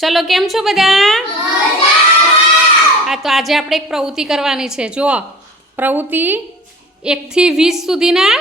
ચલો, કેમ છો બધા? હા તો આજે આપણે એક પ્રવૃત્તિ કરવાની છે. જુઓ, પ્રવૃત્તિ એકથી વીસ સુધીના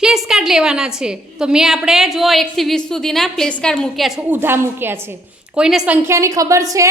ફ્લેશ કાર્ડ લેવાના છે. તો મેં આપણે જો એકથી વીસ સુધીના ફ્લેશ કાર્ડ મૂક્યા છે ઉધા મૂક્યા છે. કોઈને સંખ્યાની ખબર છે?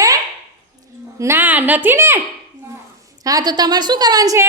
ના, નથી ને? હા, તો તમારે શું કરવાનું છે?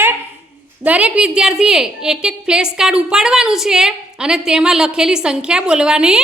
દરેક વિદ્યાર્થીએ એક એક ફ્લેશ કાર્ડ ઉપાડવાનું છે અને તેમાં લખેલી સંખ્યા બોલવાની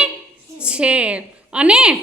છે. અને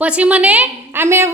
પછી મને આ મેં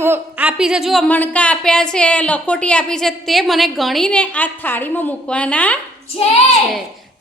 આપી છે જુઓ મણકા આપ્યા છે લખોટી આપી છે તે મને ગણીને આ થાળીમાં મૂકવાના છે.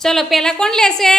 ચલો પહેલાં કોણ લેશે?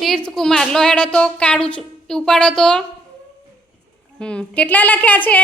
તીર્થકુમાર. લો હેડો તો કાળું ઉપાડો તો. હમ કેટલા લખ્યા છે?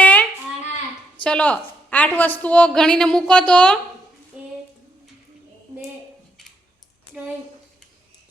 ચલો આઠ વસ્તુઓ ગણીને મૂકો તો.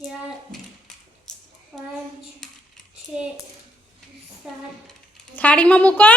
ચાર પાંચ છ સાત થાળીમાં મૂકો.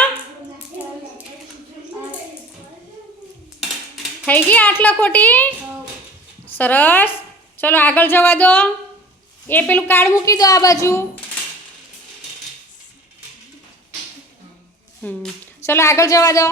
થઈ ગઈ આટલા ખોટી? સરસ. ચલો આગળ જવા દો. એ પેલું કાર્ડ મૂકી દો આ બાજુ. ચલો આગળ જવા દો.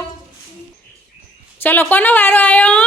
ચલો, કોનો વારો આવ્યો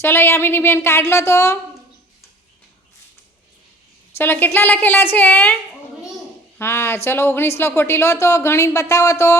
ચલો યામિની બેન કાર્ડ લો તો. ચલો, કેટલા લખેલા છે? હા ચલો ઓગણીસ લખોટી લો તો ગણી બતાવો તો.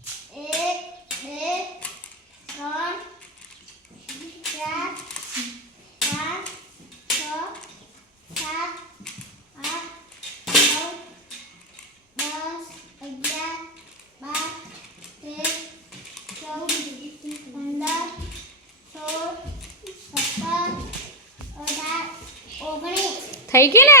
થઈ ગઈ ને?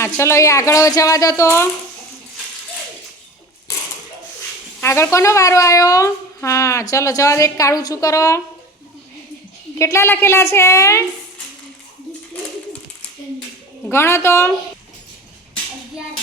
હા, ચલો, એ આગળ જવા દો તો. આગળ કોનો વારો આવ્યો? હા, ચલો, જવા દે કાળું છું કરો? કેટલા લખેલા છે? ગણો તો. અગિયાર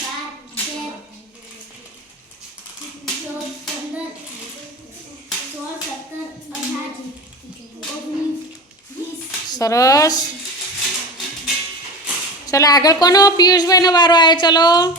ચલો આગળ કોનો? પિયુષભાઈનો વારો આવે, ચલો.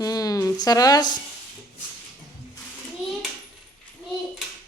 હમ, સરસ.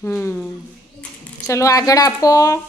હમ. ચલો આગળ આપો.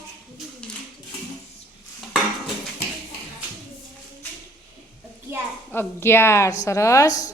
અગિયાર. સરસ.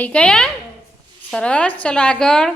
થઈ ગયા? સરસ, ચલો આગળ.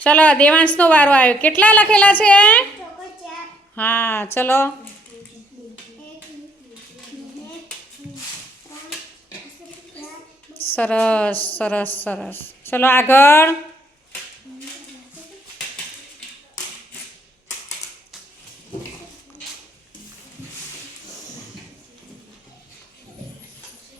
ચલો, દેવાંશનો વારો આવ્યો. કેટલા લખેલા છે? હા, ચલો. સરસ સરસ સરસ. ચલો આગળ.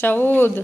ચૌદ.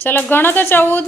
ચલો ગણો તો ચૌદ.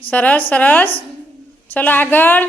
સરસ સરસ. ચલો આગળ.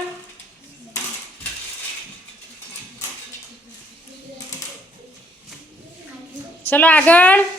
ચલો આગળ.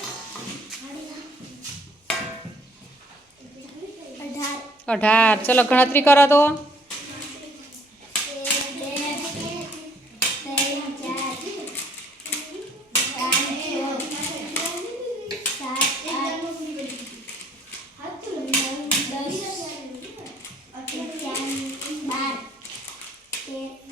અઢાર. ચલો ગણતરી કરો તો.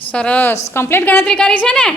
સરસ. કમ્પ્લીટ ગણતરી કરી છે ને?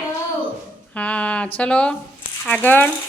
હા ચલો. આગળ.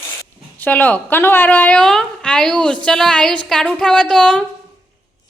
ચલો કનો વારો આવ્યો આયુષ ચલો આયુષ કાર્ડ ઉઠાવો તો.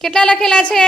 કેટલા લખેલા છે?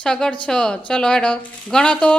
છગડ છ. ચલો હેડો ગણો તો.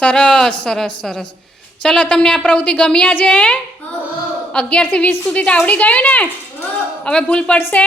સરસ સરસ સરસ. ચલો તમને આ પ્રવૃત્તિ ગમી આજે? અગિયારથી વીસ સુધી તો આવડી ગયું ને? હવે ભૂલ પડશે?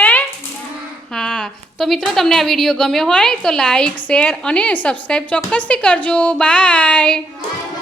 તો મિત્રો, તમને આ વીડિયો ગમ્યો હોય તો લાઈક, શેર અને સબસ્ક્રાઈબ ચોક્કસથી કરજો. બાય.